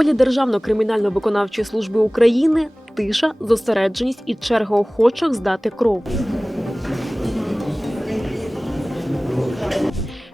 холі Державної кримінально-виконавчої служби України тиша, зосередженість і черга охочих здати кров.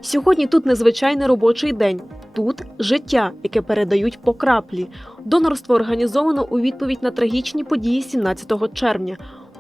Сьогодні тут незвичайний робочий день. Тут життя, яке передають по краплі. Донорство організовано у відповідь на трагічні події 17 червня.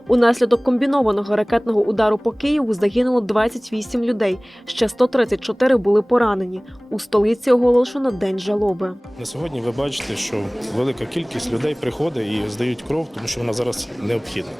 Унаслідок комбінованого ракетного удару по Києву загинуло 28 людей. Ще 134 були поранені. У столиці оголошено день жалоби. На сьогодні ви бачите, що велика кількість людей приходить і здають кров, тому що вона зараз необхідна.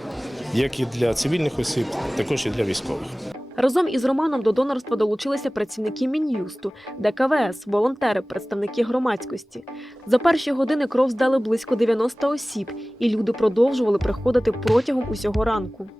Як і для цивільних осіб, також і для військових. Разом із Романом до донорства долучилися працівники Мін'юсту, ДКВС, волонтери, представники громадськості. За перші години кров здали близько 90 осіб, і люди продовжували приходити протягом усього ранку.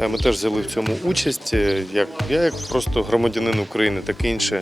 Е, Ми теж взяли в цьому участь. е, Як я, як просто громадянин України, так і інші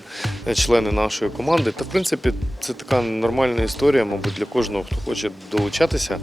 е, члени нашої команди. Та в принципі це така нормальна історія, мабуть, для кожного, хто хоче долучатися.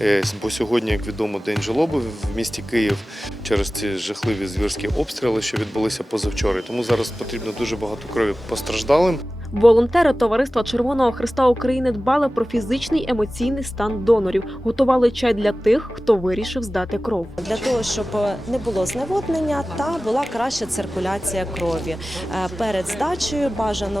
Бо сьогодні, як відомо, день жалоби в місті Київ через ці жахливі звірські обстріли, що відбулися позавчора. Тому зараз потрібно дуже багато крові постраждалим. Волонтери Товариства Червоного Христа України дбали про фізичний емоційний стан донорів, готували чай для тих, хто вирішив здати кров. для того, щоб не було зневоднення та була краща циркуляція крові. Е, Перед здачею бажано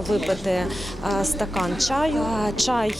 випити е, стакан чаю. Е, Чай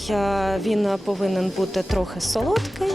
він повинен бути трохи солодкий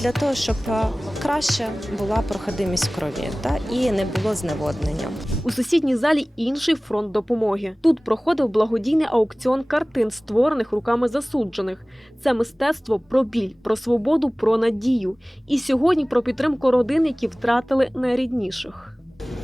для того, щоб е, краще була проходимість крові та і не було зневоднення. У сусідній залі інший фронт допомоги. Тут проходив благодійний аукціон картин, створених руками засуджених. Це мистецтво про біль, про свободу, про надію. І сьогодні про підтримку родин, які втратили найрідніших.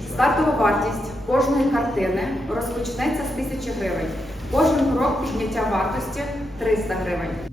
Стартова вартість кожної картини розпочнеться з тисячі гривень. Кожен крок підняття вартості 300 гривень.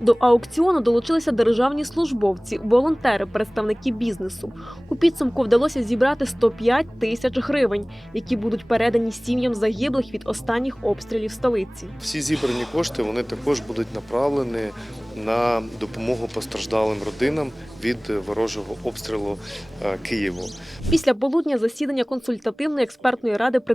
До аукціону долучилися державні службовці, волонтери, представники бізнесу. У підсумку вдалося зібрати 105 тисяч гривень, які будуть передані сім'ям загиблих від останніх обстрілів столиці. Всі зібрані кошти вони також будуть направлені на допомогу постраждалим родинам від ворожого обстрілу е, Києву. Після полудня засідання консультативної експертної ради при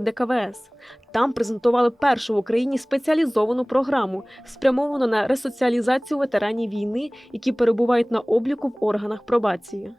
ДКВС. Там презентували першу в Україні спеціалізовану програму, спрямовану на ресоціалізацію ветеранів війни, які перебувають на обліку в органах пробації.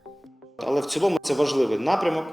Але в цілому це важливий напрямок.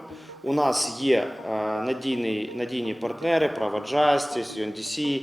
У нас є е, надійні, надійні партнери, Права Justice, UNDC,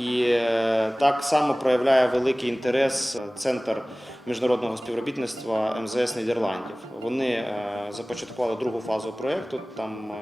і е, так само проявляє великий інтерес Центр міжнародного співробітництва МЗС Нідерландів. Вони е, започаткували другу фазу проєкту, там,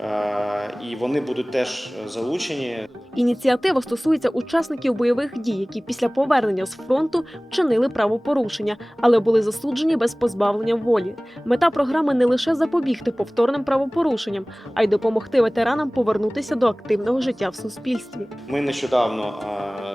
е, і вони будуть теж залучені. Ініціатива стосується учасників бойових дій, які після повернення з фронту вчинили правопорушення, але були засуджені без позбавлення волі. Мета програми не лише запобігти повторним правопорушенням, а й допомогти ветеранам повернутися до активного життя в суспільстві. Ми нещодавно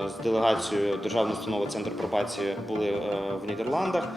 е, з делегацією Державної установи Центр пробації були е, в Нідерландах,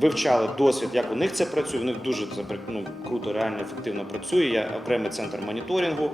вивчали досвід, як у них це працює. У них дуже це ну, круто, реально ефективно працює. Є окремий центр моніторингу,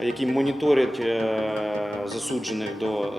який моніторить е, засуджених до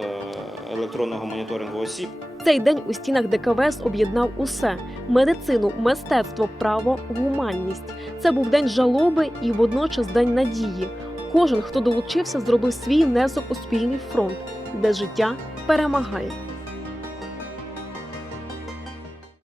електронного моніторингу осіб. Цей день у стінах ДКВС об'єднав усе: медицину, мистецтво, право, гуманність. Це був день жалоби і водночас день надії. Кожен, хто долучився, зробив свій внесок у спільний фронт, де життя перемагає.